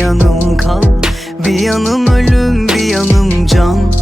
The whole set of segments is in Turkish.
yanım kal Bir yanım ölüm bir yanım can.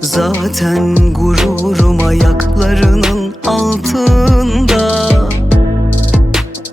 Zaten gururum ayaklarının altında.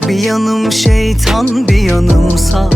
Bir yanım şeytan bir yanım saf.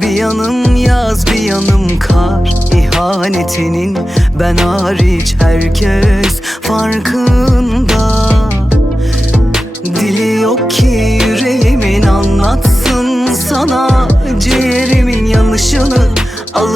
Bir yanım yaz bir yanım kar. İhanetinin ben hariç herkes farkında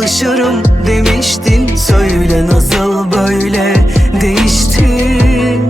alışırım demiştin. Söyle nasıl böyle değiştin?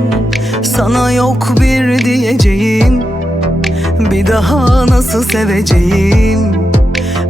Sana yok bir diyeceğim. Bir daha nasıl seveceğim?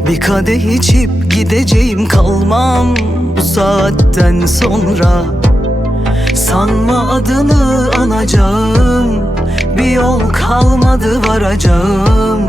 Bir kadeh içip gideceğim kalmam Bu saatten sonra. Sanma adını anacağım. Bir yol kalmadı varacağım.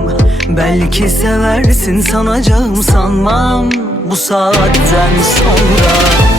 Belki seversin sanacağım sanmam Bu saatten sonra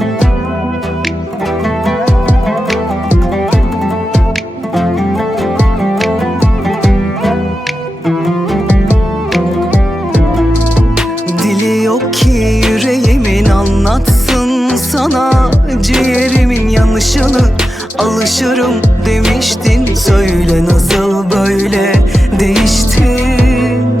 yok ki yüreğimin anlatsın sana. Ciğerimin yanışını alışırım demiştin. Söyle nasıl böyle değiştin?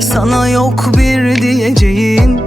Sana yok bir diyeceğim.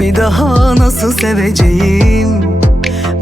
Bir daha nasıl seveceğim?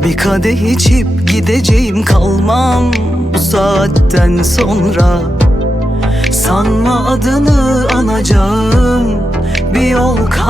Bir kadeh içip gideceğim kalmam Bu saatten sonra. Sanma adını anacağım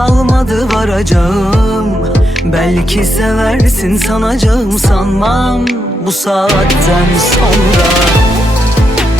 kalmadı varacağım. Belki seversin sanacağım sanmam. Bu saatten sonra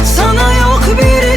Sana yok bir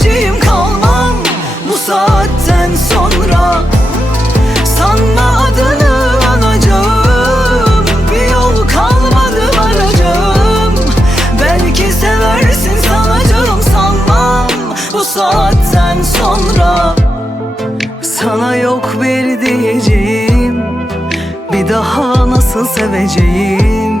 Daha nasıl seveceğim?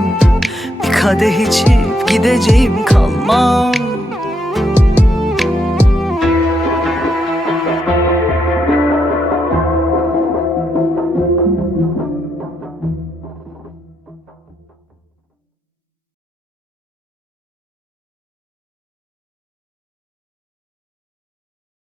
Bir kadeh içip gideceğim kalmam